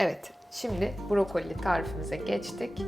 Evet, şimdi brokoli tarifimize geçtik.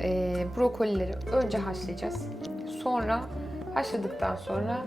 Ee, brokolileri önce haşlayacağız. Sonra haşladıktan sonra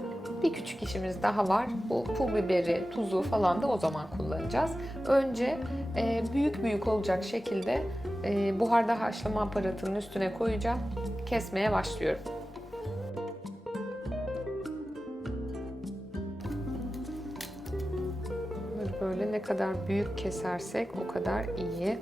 bir küçük işimiz daha var. Bu pul biberi, tuzu falan da o zaman kullanacağız. Önce e, büyük büyük olacak şekilde e, buharda haşlama aparatının üstüne koyacağım. Kesmeye başlıyorum. Böyle ne kadar büyük kesersek o kadar iyi.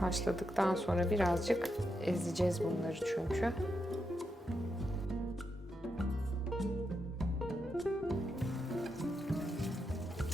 Haşladıktan sonra birazcık ezeceğiz bunları çünkü.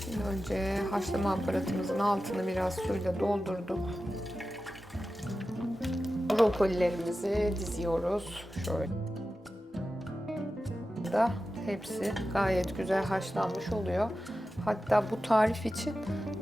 Şimdi önce haşlama aparatımızın altını biraz suyla doldurduk. Brokolilerimizi diziyoruz. Şöyle. Da hepsi gayet güzel haşlanmış oluyor. Hatta bu tarif için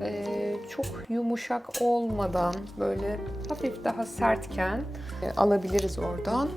e, çok yumuşak olmadan böyle hafif daha sertken e, alabiliriz oradan.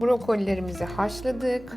Brokolilerimizi haşladık.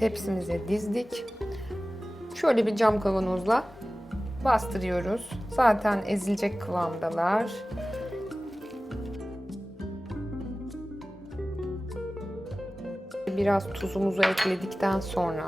Tepsimize dizdik. Şöyle bir cam kavanozla bastırıyoruz. Zaten ezilecek kıvamdalar. biraz tuzumuzu ekledikten sonra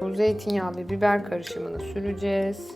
bu zeytinyağı ve biber karışımını süreceğiz.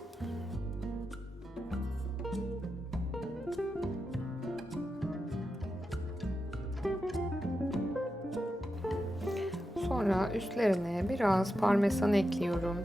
Sonra üstlerine biraz parmesan ekliyorum.